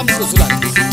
amigos blancos.